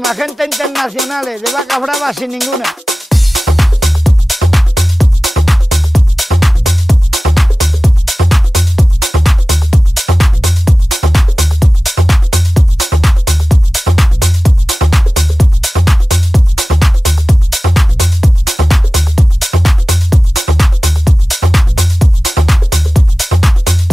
agentes internacionales, de vacas bravas sin ninguna.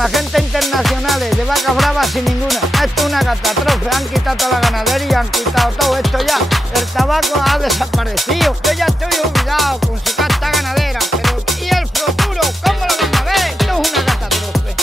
Agentes internacionales, de vacas bravas sin ninguna. Esto es una catástrofe, han quitado toda la ganadería, han quitado todo esto ya. El tabaco ha desaparecido. Yo ya estoy olvidado con su casta ganadera, pero ¿y el futuro? ¿Cómo lo van a ver? Esto es una catástrofe.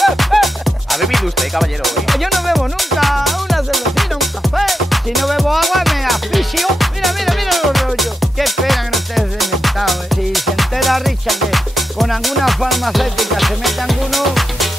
¿Ha bebido usted, caballero? hoy? Yo no bebo nunca una cervecina, un café. Si no bebo agua me asfixio. Mira, mira, mira los rollos. Qué pena que no estés dementado, ¿eh? Si se entera Richard que con alguna farmacéutica se mete alguno,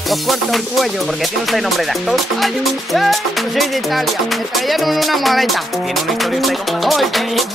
los corto el cuello. ¿Por qué tiene usted nombre de actor? ¡Ay, yo soy de Italia. Me trajeron una maleta. ¿Tiene una historia usted con ¡Hoy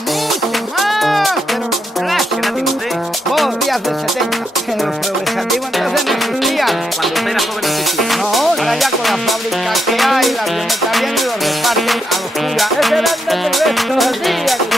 mucho más! Pero con clase. ¿Qué edad tiene usted? Vos, días de 70. Que los progresativos entonces no existían. Cuando usted era joven no existía. No, ahora ya con la fábrica que hay, la avioneta bien y los reparten a los curas. Ese era el de estos días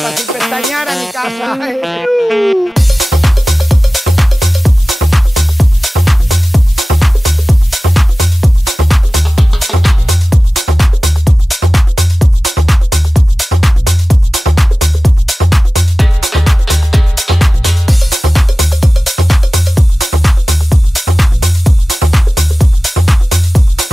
guapa, sin pestañear a mi casa.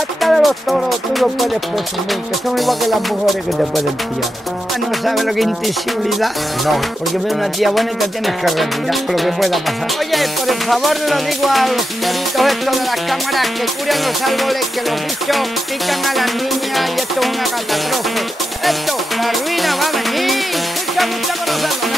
Actas de los toros tú lo puedes presumir, que son igual que las mujeres que te pueden pillar. Ah, no sabes lo que es intisibilidad. No, porque ves una tía buena y te tienes que retirar lo que pueda pasar. Oye, por el favor lo digo a los señoritos estos de las cámaras que curan los árboles, que los bichos pican a las niñas y esto es una catástrofe. Esto, la ruina va a venir. Mucha, mucha conocerlo.